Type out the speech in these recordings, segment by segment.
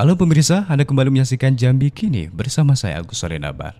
Halo pemirsa, Anda kembali menyaksikan Jambi Kini bersama saya Agus Solenabar.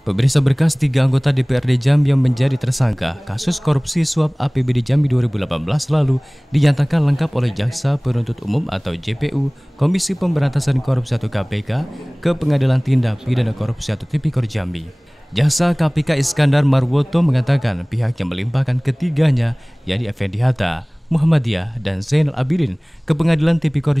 Pemirsa berkas tiga anggota DPRD Jambi yang menjadi tersangka kasus korupsi suap APBD Jambi 2018 lalu dinyatakan lengkap oleh Jaksa Penuntut Umum atau JPU Komisi Pemberantasan Korupsi atau KPK ke Pengadilan Tindak Pidana Korupsi atau Tipikor Jambi. Jaksa KPK Iskandar Marwoto mengatakan pihaknya melimpahkan ketiganya, yakni Effendi Hatta, Muhammadiyah, dan Zainal Abidin ke Pengadilan Tipikor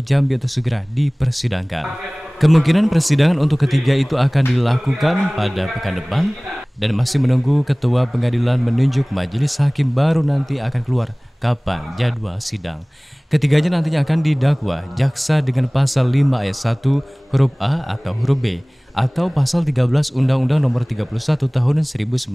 Jambi untuk segera dipersidangkan. Kemungkinan persidangan untuk ketiga itu akan dilakukan pada pekan depan dan masih menunggu Ketua Pengadilan menunjuk majelis hakim baru nanti akan keluar kapan jadwal sidang. Ketiganya nantinya akan didakwa jaksa dengan pasal 5 ayat 1 huruf A atau huruf B atau pasal 13 Undang-Undang Nomor 31 Tahun 1999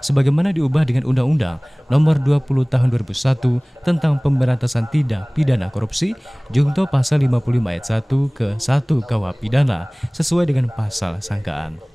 sebagaimana diubah dengan Undang-Undang Nomor 20 Tahun 2001 tentang pemberantasan tidak pidana korupsi Jungto pasal 55 ayat 1 ke 1 KUH pidana sesuai dengan pasal sangkaan.